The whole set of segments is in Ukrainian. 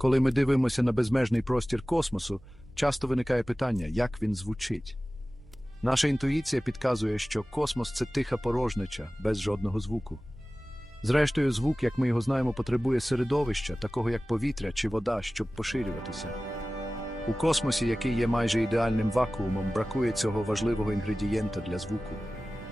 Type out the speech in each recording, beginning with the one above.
Коли ми дивимося на безмежний простір космосу, часто виникає питання, як він звучить. Наша інтуїція підказує, що космос це тиха порожнича, без жодного звуку. Зрештою, звук, як ми його знаємо, потребує середовища, такого як повітря чи вода, щоб поширюватися. У космосі, який є майже ідеальним вакуумом, бракує цього важливого інгредієнта для звуку.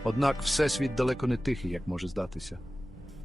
Однак всесвіт далеко не тихий, як може здатися.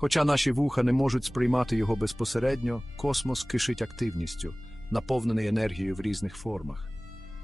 Хоча наші вуха не можуть сприймати його безпосередньо, космос кишить активністю, наповнений енергією в різних формах.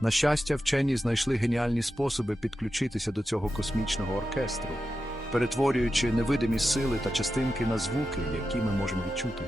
На щастя, вчені знайшли геніальні способи підключитися до цього космічного оркестру, перетворюючи невидимі сили та частинки на звуки, які ми можемо відчути.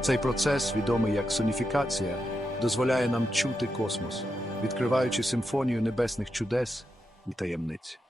Цей процес, відомий як соніфікація, дозволяє нам чути космос, відкриваючи симфонію небесних чудес і таємниць.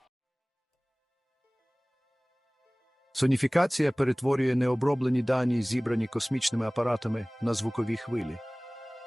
Соніфікація перетворює необроблені дані, зібрані космічними апаратами, на звукові хвилі.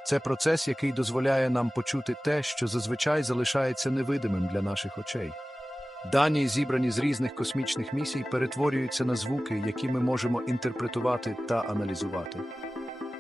Це процес, який дозволяє нам почути те, що зазвичай залишається невидимим для наших очей. Дані, зібрані з різних космічних місій, перетворюються на звуки, які ми можемо інтерпретувати та аналізувати.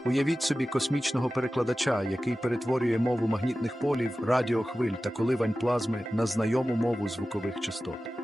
Уявіть собі космічного перекладача, який перетворює мову магнітних полів, радіохвиль та коливань плазми на знайому мову звукових частот.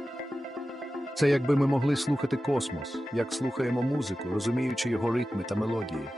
Це якби ми могли слухати космос, як слухаємо музику, розуміючи його ритми та мелодії.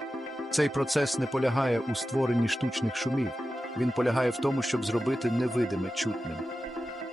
Цей процес не полягає у створенні штучних шумів, він полягає в тому, щоб зробити невидиме чутним.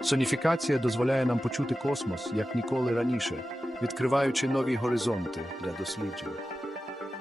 Соніфікація дозволяє нам почути космос як ніколи раніше, відкриваючи нові горизонти для досліджень.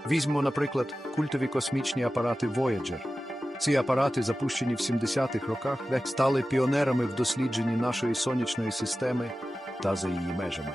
Візьмемо, наприклад, культові космічні апарати Voyager. Ці апарати, запущені в 70-х роках, стали піонерами в дослідженні нашої сонячної системи та за її межами.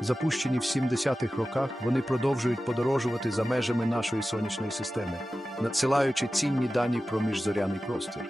Запущені в 70-х роках, вони продовжують подорожувати за межами нашої сонячної системи, надсилаючи цінні дані про міжзоряний простір.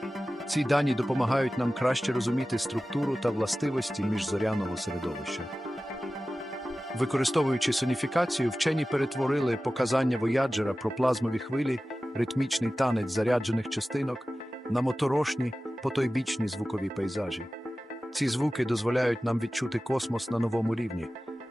Ці дані допомагають нам краще розуміти структуру та властивості міжзоряного середовища. Використовуючи соніфікацію, вчені перетворили показання Вояджера про плазмові хвилі, ритмічний танець заряджених частинок на моторошні потойбічні звукові пейзажі. Ці звуки дозволяють нам відчути космос на новому рівні,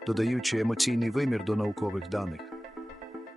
додаючи емоційний вимір до наукових даних.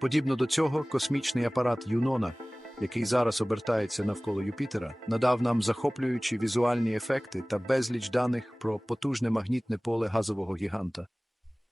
Подібно до цього, космічний апарат Юнона, який зараз обертається навколо Юпітера, надав нам захоплюючі візуальні ефекти та безліч даних про потужне магнітне поле газового гіганта.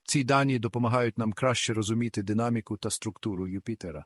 Ці дані допомагають нам краще розуміти динаміку та структуру Юпітера.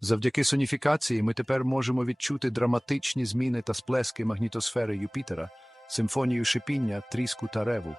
Завдяки соніфікації ми тепер можемо відчути драматичні зміни та сплески магнітосфери Юпітера, симфонію шипіння, тріску та реву.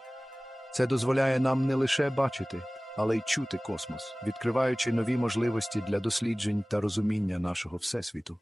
Це дозволяє нам не лише бачити, але й чути космос, відкриваючи нові можливості для досліджень та розуміння нашого Всесвіту.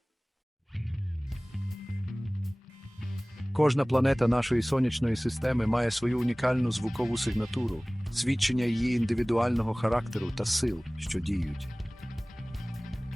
Кожна планета нашої сонячної системи має свою унікальну звукову сигнатуру, свідчення її індивідуального характеру та сил, що діють.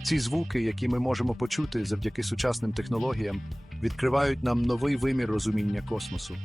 Ці звуки, які ми можемо почути завдяки сучасним технологіям, відкривають нам новий вимір розуміння космосу.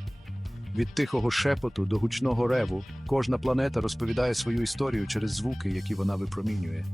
Від тихого шепоту до гучного реву кожна планета розповідає свою історію через звуки, які вона випромінює.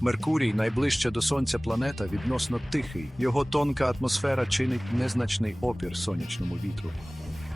Меркурій, найближча до Сонця планета, відносно тихий, його тонка атмосфера чинить незначний опір сонячному вітру.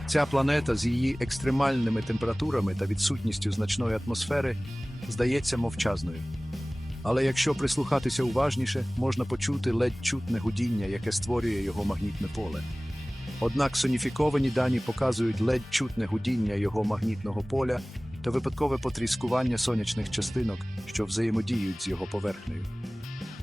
Ця планета з її екстремальними температурами та відсутністю значної атмосфери здається мовчазною. Але якщо прислухатися уважніше, можна почути ледь чутне гудіння, яке створює його магнітне поле. Однак соніфіковані дані показують ледь чутне гудіння його магнітного поля та випадкове потріскування сонячних частинок, що взаємодіють з його поверхнею.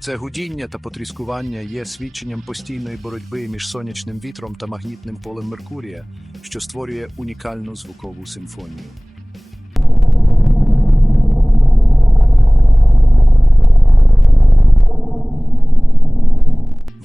Це гудіння та потріскування є свідченням постійної боротьби між сонячним вітром та магнітним полем Меркурія, що створює унікальну звукову симфонію.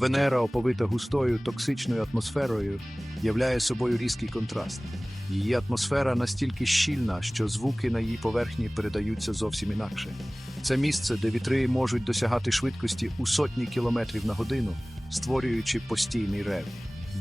Венера, оповита густою токсичною атмосферою, являє собою різкий контраст. Її атмосфера настільки щільна, що звуки на її поверхні передаються зовсім інакше. Це місце, де вітри можуть досягати швидкості у сотні кілометрів на годину, створюючи постійний рев.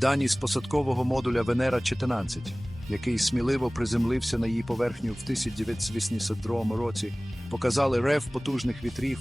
Дані з посадкового модуля Венера 14, який сміливо приземлився на її поверхню в 1982 році, показали рев потужних вітрів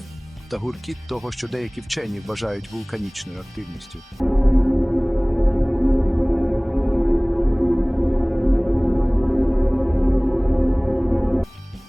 та гуркіт того, що деякі вчені вважають вулканічною активністю.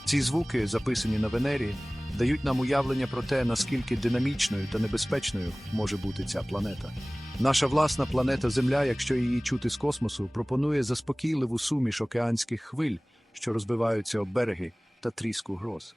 Ці звуки, записані на Венері, дають нам уявлення про те, наскільки динамічною та небезпечною може бути ця планета. Наша власна планета Земля, якщо її чути з космосу, пропонує заспокійливу суміш океанських хвиль, що розбиваються об береги та тріску гроз.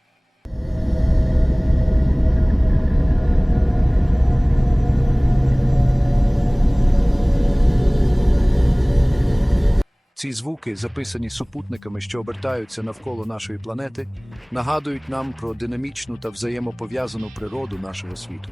Ці звуки, записані супутниками, що обертаються навколо нашої планети, нагадують нам про динамічну та взаємопов'язану природу нашого світу.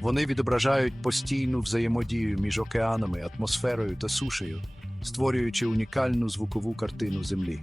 Вони відображають постійну взаємодію між океанами, атмосферою та сушею, створюючи унікальну звукову картину Землі.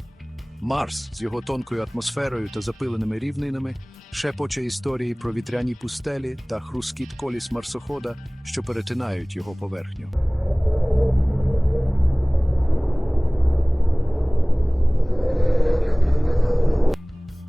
Марс з його тонкою атмосферою та запиленими рівнинами шепоче історії про вітряні пустелі та хрускіт коліс марсохода, що перетинають його поверхню.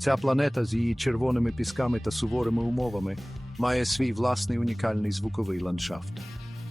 Ця планета з її червоними пісками та суворими умовами має свій власний унікальний звуковий ландшафт.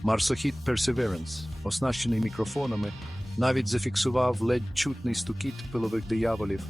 Марсохід Perseverance, оснащений мікрофонами, навіть зафіксував ледь чутний стукіт пилових дияволів.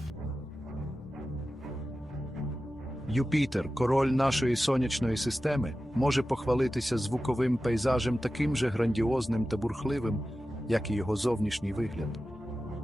Юпітер, король нашої сонячної системи, може похвалитися звуковим пейзажем таким же грандіозним та бурхливим, як і його зовнішній вигляд.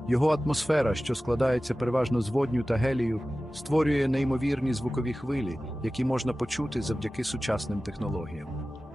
Його атмосфера, що складається переважно з водню та гелію, створює неймовірні звукові хвилі, які можна почути завдяки сучасним технологіям.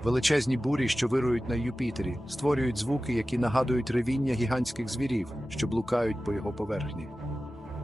Величезні бурі, що вирують на Юпітері, створюють звуки, які нагадують ревіння гігантських звірів, що блукають по його поверхні.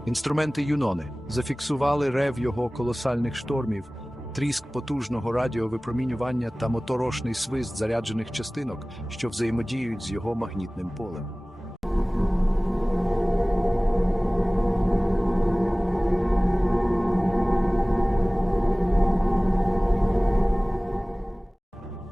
Інструменти Юнони зафіксували рев його колосальних штормів, тріск потужного радіовипромінювання та моторошний свист заряджених частинок, що взаємодіють з його магнітним полем.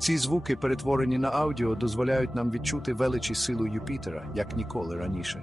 Ці звуки, перетворені на аудіо, дозволяють нам відчути велич і силу Юпітера, як ніколи раніше.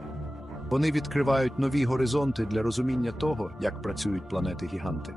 Вони відкривають нові горизонти для розуміння того, як працюють планети-гіганти.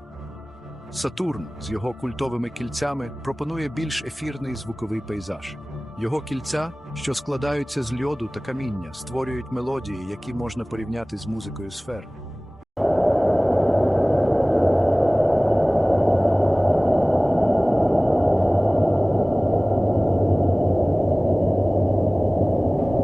Сатурн з його культовими кільцями пропонує більш ефірний звуковий пейзаж. Його кільця, що складаються з льоду та каміння, створюють мелодії, які можна порівняти з музикою сфер.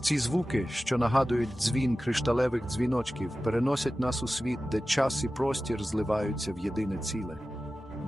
Ці звуки, що нагадують дзвін кришталевих дзвіночків, переносять нас у світ, де час і простір зливаються в єдине ціле.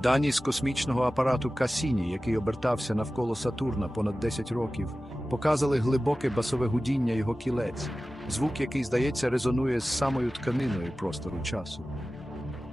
Дані з космічного апарату Касіні, який обертався навколо Сатурна понад 10 років, показали глибоке басове гудіння його кілець, звук, який, здається, резонує з самою тканиною простору часу.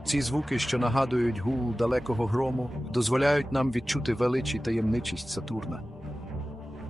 Ці звуки, що нагадують гул далекого грому, дозволяють нам відчути велич і таємничість Сатурна.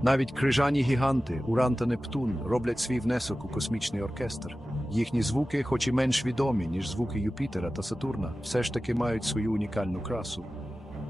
Навіть крижані гіганти, Уран та Нептун, роблять свій внесок у космічний оркестр. Їхні звуки, хоч і менш відомі, ніж звуки Юпітера та Сатурна, все ж таки мають свою унікальну красу.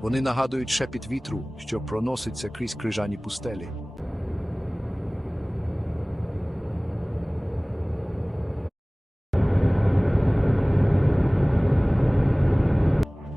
Вони нагадують шепіт вітру, що проноситься крізь крижані пустелі.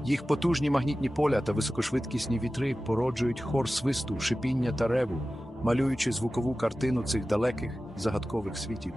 Їх потужні магнітні поля та високошвидкісні вітри породжують хор свисту, шипіння та реву, малюючи звукову картину цих далеких загадкових світів.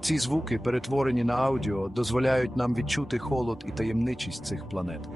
Ці звуки, перетворені на аудіо, дозволяють нам відчути холод і таємничість цих планет.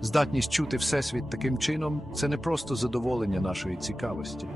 Здатність чути Всесвіт таким чином це не просто задоволення нашої цікавості.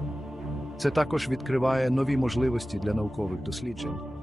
Це також відкриває нові можливості для наукових досліджень.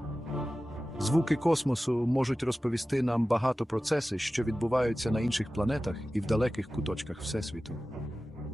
Звуки космосу можуть розповісти нам багато процеси, що відбуваються на інших планетах і в далеких куточках Всесвіту.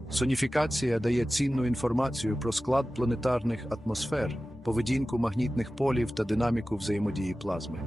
Соніфікація дає цінну інформацію про склад планетарних атмосфер, поведінку магнітних полів та динаміку взаємодії плазми.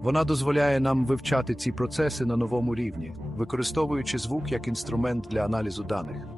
Вона дозволяє нам вивчати ці процеси на новому рівні, використовуючи звук як інструмент для аналізу даних.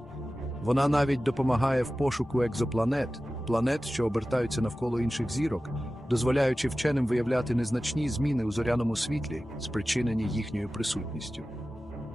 Вона навіть допомагає в пошуку екзопланет, планет, що обертаються навколо інших зірок, дозволяючи вченим виявляти незначні зміни у зоряному світлі, спричинені їхньою присутністю.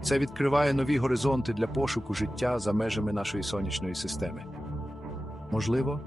Це відкриває нові горизонти для пошуку життя за межами нашої сонячної системи. Можливо,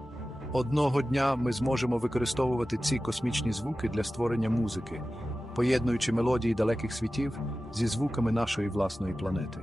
одного дня ми зможемо використовувати ці космічні звуки для створення музики, поєднуючи мелодії далеких світів зі звуками нашої власної планети.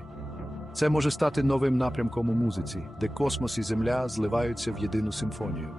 Це може стати новим напрямком у музиці, де космос і Земля зливаються в єдину симфонію.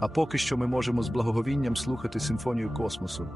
А поки що ми можемо з благоговінням слухати симфонію космосу,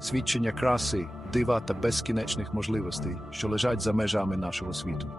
свідчення краси, дива та безкінечних можливостей, що лежать за межами нашого світу.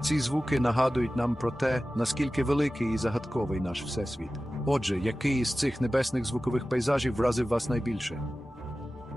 Ці звуки нагадують нам про те, наскільки великий і загадковий наш всесвіт. Отже, який із цих небесних звукових пейзажів вразив вас найбільше?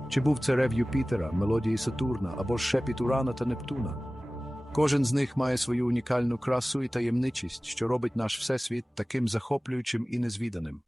Чи був це рев Юпітера, мелодії Сатурна або шепіт Урана та Нептуна? Кожен з них має свою унікальну красу і таємничість, що робить наш всесвіт таким захоплюючим і незвіданим.